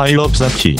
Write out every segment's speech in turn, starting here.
파일업 쌓기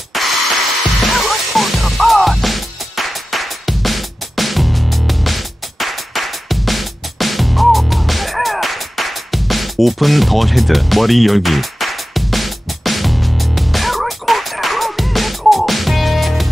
오픈 더 헤드 머리 열기.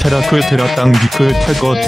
테라클 테라 땅 비클 탈것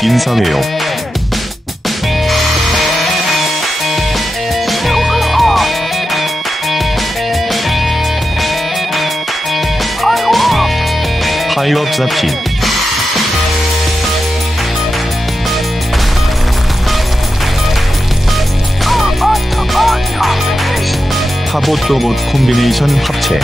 인사해요 파일업 쌓기 타봇 로봇 콤비네이션 합체.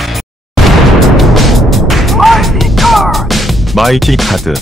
마이티가드.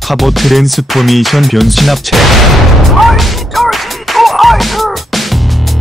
카봇 transformation 변신 합체.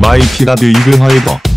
마이티가드 이글하이더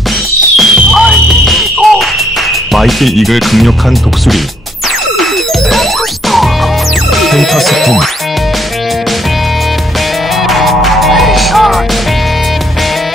마이티 이글 강력한 독수리. 펜타스톰.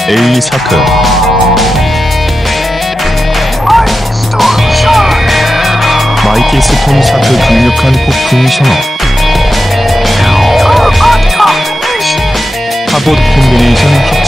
에이 사크 마이티 스톰 사크 강력한 폭풍 셔너 타봇 콤비네이션 합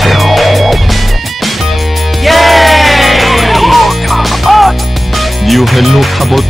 뉴 헬로 타봇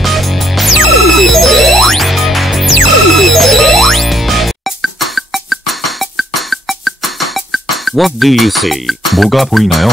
What do you see? 뭐가 보이나요?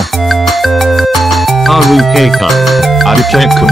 Harukeka. 아르케금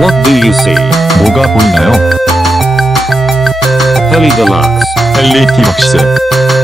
What do you see? 뭐가 보이나요? Heli Deluxe. 헬리 디박스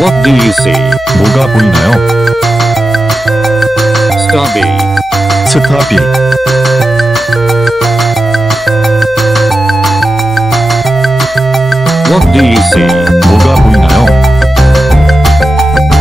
What do you see? 뭐가 보이나요? Starby. 스타비 What do you see? 뭐가 보이나요?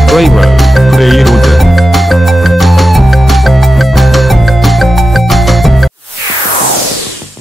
Brayro. 프레이로드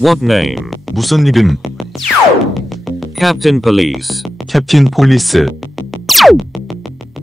What name? 무슨 이름? Captain Police. 캡틴 폴리스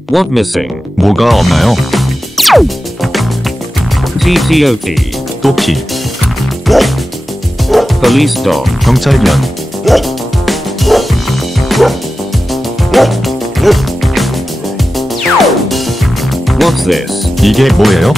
What missing? 뭐가 없나요? TTOT. 또키 Police Dog. 경찰견 What's this? 이게 뭐예요?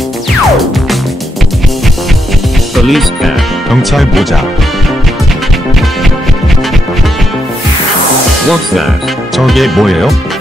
Police Cat. 경찰 모자 What's that? 저게 뭐예요?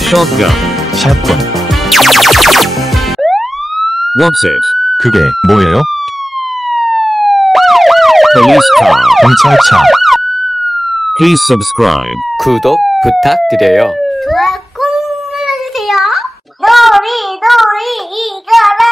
Shotgun. 샷건 What's it? 그게 뭐예요? Police Car. 경찰차 Please subscribe. 구독 부탁드려요. 좋아요 꾹 눌러주세요. 놀이 놀이 이거라